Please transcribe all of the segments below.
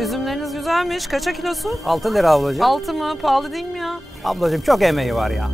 üzümleriniz güzelmiş. Kaça kilosu? 6 lira ablacığım. Altı mı? Pahalı değil mi ya? Ablacığım çok emeği var ya.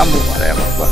Tam bu paraya bak.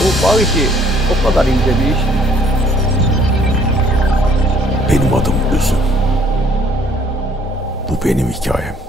Bu bal işi o kadar ince bir iş. Benim adım Üzüm. Bu benim hikayem.